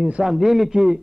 İnsan değil mi ki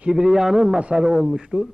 kibriyanın masarı olmuştur.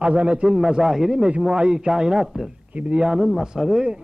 Azametin mezahiri mecmuayı kainattır. Kibriyanın masarı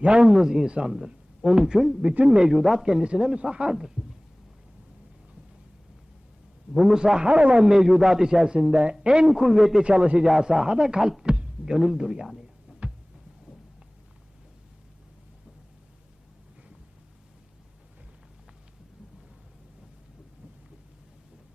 yalnız insandır. Onun için bütün mevcudat kendisine müsahhardır. Bu musahhar olan mevcudat içerisinde en kuvvetli çalışacağı saha da kalptir. Gönüldür yani.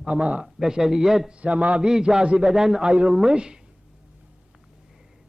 Ama beşeriyet semavi cazibeden ayrılmış,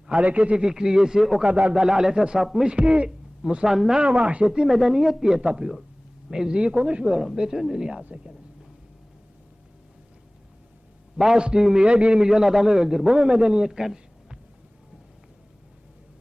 hareketi fikriyesi o kadar dalalete sapmış ki musanna vahşeti medeniyet diye tapıyor. Mevziyi konuşmuyorum. Bütün dünya sekeresi. Bas düğmeye bir milyon adamı öldür. Bu mu medeniyet kardeşim?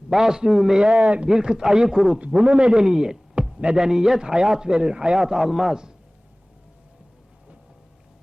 Bas düğmeye bir kıtayı kurut. Bu mu medeniyet? Medeniyet hayat verir, hayat almaz.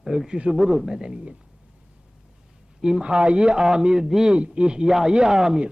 Ölçüsü budur medeniyet. İmhayı amir değil, ihyayı amir.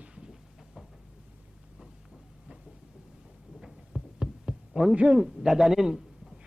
Onun için dedenin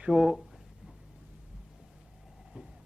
şu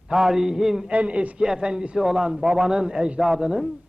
tarihin en eski efendisi olan babanın ecdadının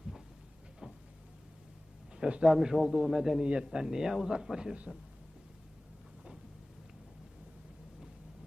göstermiş olduğu medeniyetten niye uzaklaşırsın?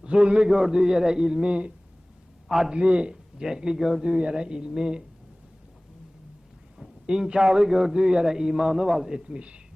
Zulmü gördüğü yere ilmi, adli, cehli gördüğü yere ilmi, inkarı gördüğü yere imanı vaz etmiş.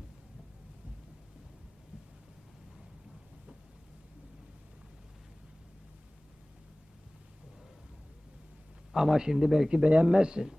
Ama şimdi belki beğenmezsin.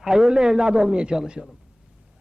Hayırlı evlat olmaya çalışalım.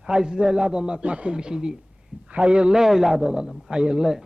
Haysiz evlat olmak makbul bir şey değil. Hayırlı evlat olalım, hayırlı.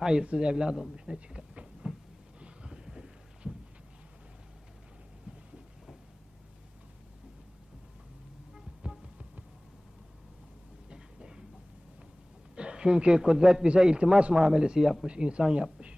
Hayırsız evlat olmuş ne çıkar? Çünkü kudret bize iltimas muamelesi yapmış, insan yapmış.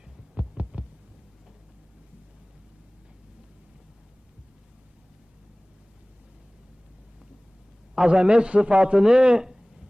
Azamet sıfatını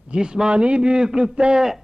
cismani büyüklükte,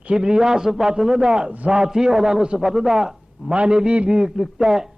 kibriya sıfatını da, zati olan o sıfatı da manevi büyüklükte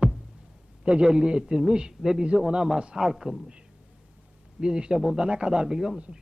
tecelli ettirmiş ve bizi ona mazhar kılmış. Biz işte burada ne kadar biliyor musun?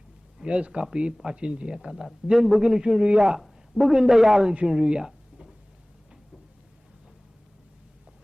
Göz kapayıp açıncaya kadar. Dün bugün için rüya, bugün de yarın için rüya.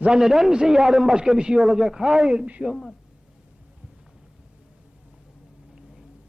Zanneder misin yarın başka bir şey olacak? Hayır, bir şey olmaz.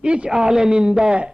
İç aleminde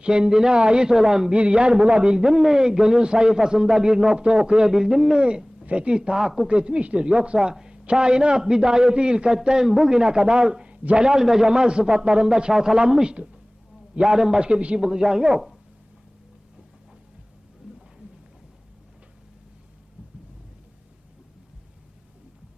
kendine ait olan bir yer bulabildin mi? Gönül sayfasında bir nokta okuyabildin mi? Fetih tahakkuk etmiştir. Yoksa kainat bidayeti ilketten bugüne kadar celal ve cemal sıfatlarında çalkalanmıştır. Yarın başka bir şey bulacağın yok.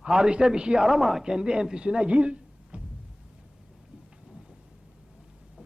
Hariçte bir şey arama, kendi enfüsüne gir.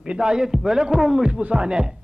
Bidayet böyle kurulmuş bu sahne.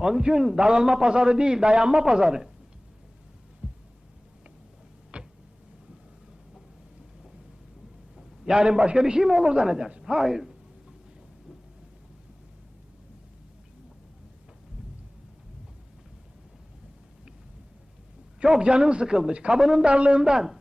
Onun için daralma pazarı değil, dayanma pazarı. Yani başka bir şey mi olur zannedersin? Hayır. Çok canın sıkılmış, kabının darlığından.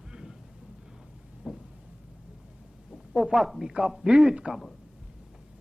Ufak bir kap, büyüt kabı.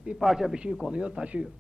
Bir parça bir şey konuyor, taşıyor.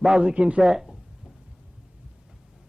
Bazı kimse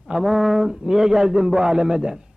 aman niye geldin bu aleme der.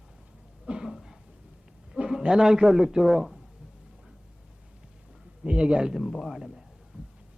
Ne nankörlüktür o. Niye geldim bu aleme?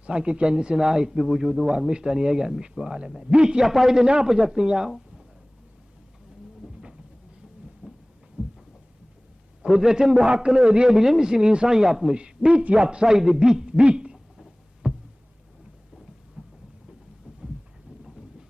Sanki kendisine ait bir vücudu varmış da niye gelmiş bu aleme? Bit yapaydı ne yapacaktın ya? Kudretin bu hakkını ödeyebilir misin? İnsan yapmış. Bit yapsaydı bit, bit.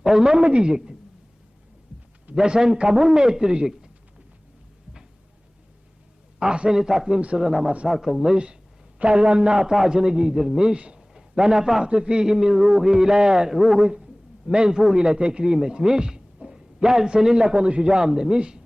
Olmam mı diyecektin? Desen kabul mü ettirecektin? Ahseni takvim sırrına mazhar kılmış, kerremna tacını giydirmiş ve nefahtü fihi min ruhiyle, ruhu menfuh ile tekrim etmiş. Gel seninle konuşacağım demiş.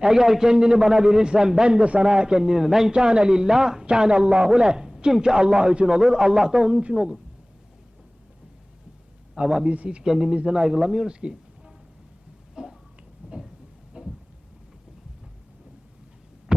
Eğer kendini bana verirsen ben de sana kendimi. Men kâne lillah, kâne Allahu le. Kim ki Allah için olur, Allah da onun için olur. Ama biz hiç kendimizden ayrılamıyoruz ki.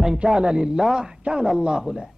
Men kâne lillah, kâne Allahu leh.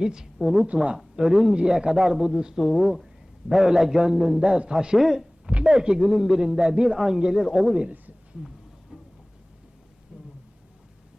Hiç unutma, ölünceye kadar bu düsturu böyle gönlünde taşı, belki günün birinde bir an gelir verirsin.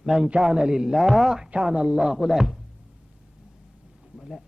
Men kâne lillah, kâne Allahu leh. Böyle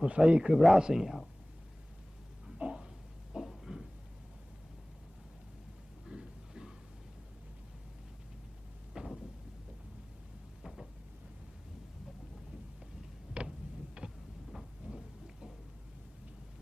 Pusayı kübrasın ya.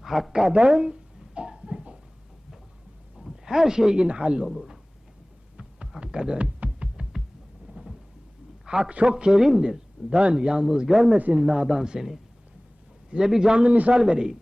Hakka dön, her şeyin hallolur. Hakka dön. Hak çok kerimdir. Dön, yalnız görmesin nadan seni. Size bir canlı misal vereyim.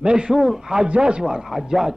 Meşhur haccac var, haccac.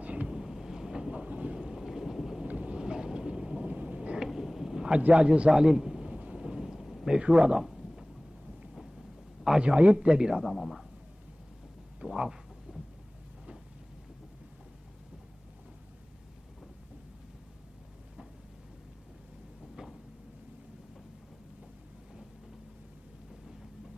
Haccacı Salim. Meşhur adam. Acayip de bir adam ama. Tuhaf.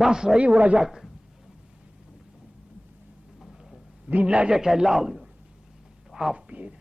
Basra'yı vuracak. Binlerce kelle alıyor. Tuhaf bir herif.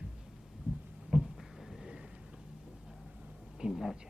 Binlerce.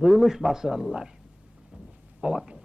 Duymuş Basralılar. O vakit.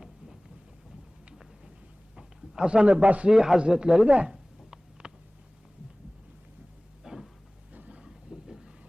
Hasan-ı Basri Hazretleri de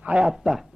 hayatta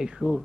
meşhur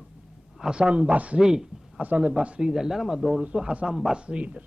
Hasan Basri Hasan-ı Basri derler ama doğrusu Hasan Basri'dir.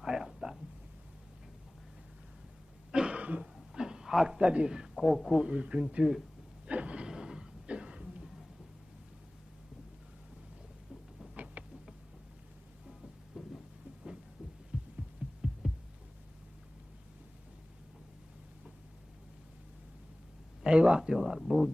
Hayatta. Hakta bir korku, ürküntü Eyvah diyorlar. Bu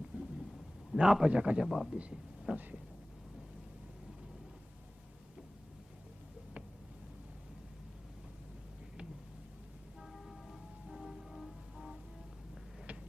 ne yapacak acaba bizi? Nasıl şey?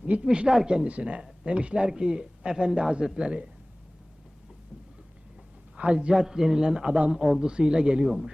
Gitmişler kendisine. Demişler ki Efendi Hazretleri Haccat denilen adam ordusuyla geliyormuş.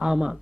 Aman.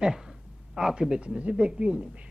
Eh, akıbetinizi bekleyin demiş.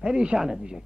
Perişan edecek.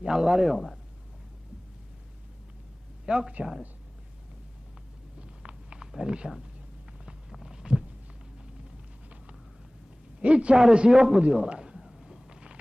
Yalvarıyorlar. Yok çaresi. Perişan. Hiç çaresi yok mu diyorlar.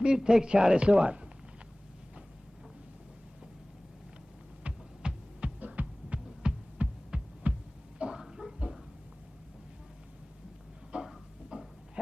Bir tek çaresi var.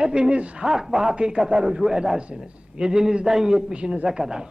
Hepiniz hak ve hakikate rücu edersiniz. Yedinizden yetmişinize kadar.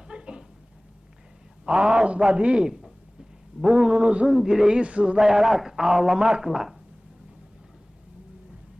Ağızla değil, burnunuzun direği sızlayarak, ağlamakla,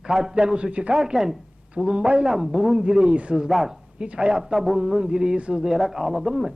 kalpten usu çıkarken tulumbayla burun direği sızlar. Hiç hayatta burnunun direği sızlayarak ağladın mı?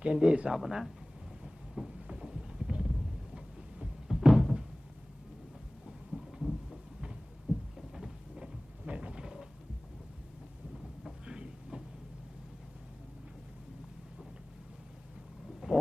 Kendi hesabına.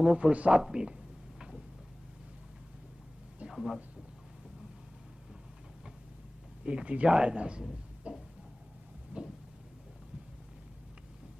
bunu fırsat bil. İltica edersiniz.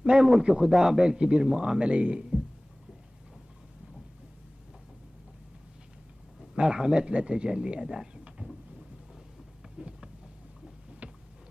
Memur ki huda belki bir muameleyi merhametle tecelli eder.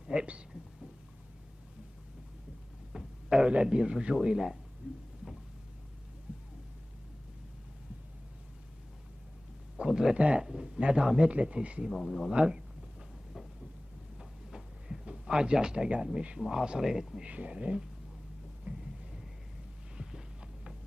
Hepsi. Öyle bir rücu ile kudrete nedametle teslim oluyorlar. Haccaç da gelmiş, muhasara etmiş yeri.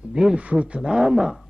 Bir fırtına ama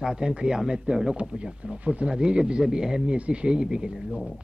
zaten kıyamette öyle kopacaktır. O fırtına deyince bize bir ehemmiyetli şey gibi gelir. Yok.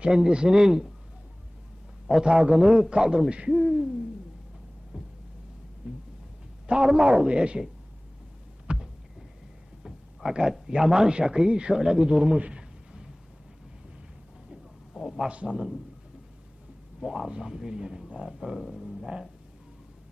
Kendisinin otağını kaldırmış. Hü. Tarmar oluyor şey. Fakat Yaman Şakı şöyle bir durmuş. O Basra'nın muazzam bir yerinde böyle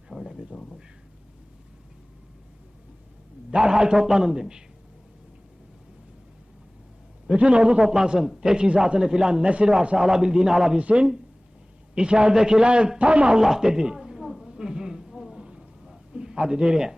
şöyle bir durmuş. Derhal toplanın demiş. Bütün ordu toplansın. Teçhizatını filan nesir varsa alabildiğini alabilsin. İçeridekiler tam Allah dedi. Hadi deriye.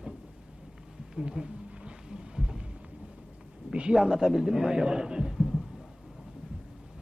Bir şey anlatabildim mi acaba?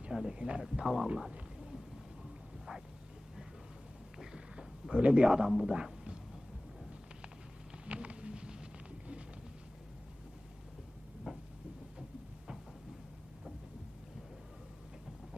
İçeridekiler tam Allah dedi. Böyle bir adam bu da.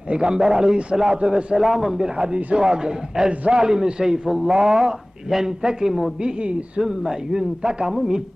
Peygamber aleyhissalatu vesselamın bir hadisi vardır. Ez-zalimi seyfullah yentekimu bihi sümme yuntakamu min.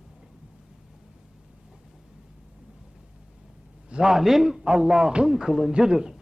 Zalim Allah'ın kılıncıdır.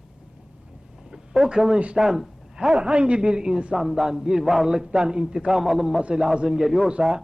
O kılınçtan herhangi bir insandan, bir varlıktan intikam alınması lazım geliyorsa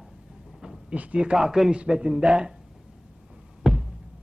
istikakı nispetinde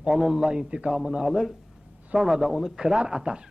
onunla intikamını alır, sonra da onu kırar atar.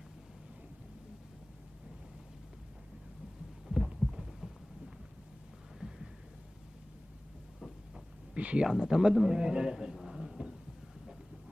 Bir şey anlatamadım mı?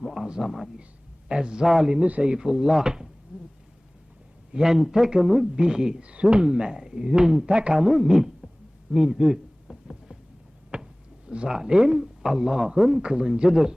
Muazzam hadis. Ez-zalimi seyfullah yentekimu bihi sümme yuntekamu min minhü zalim Allah'ın kılıncıdır.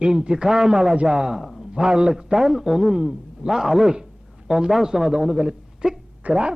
İntikam alacağı varlıktan onunla alır. Ondan sonra da onu böyle tık kırar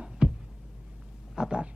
atar.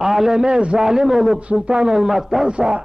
Aleme zalim olup sultan olmaktansa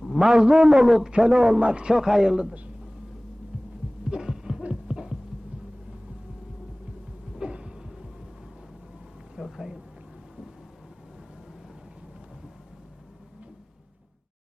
mazlum olup köle olmak çok hayırlıdır.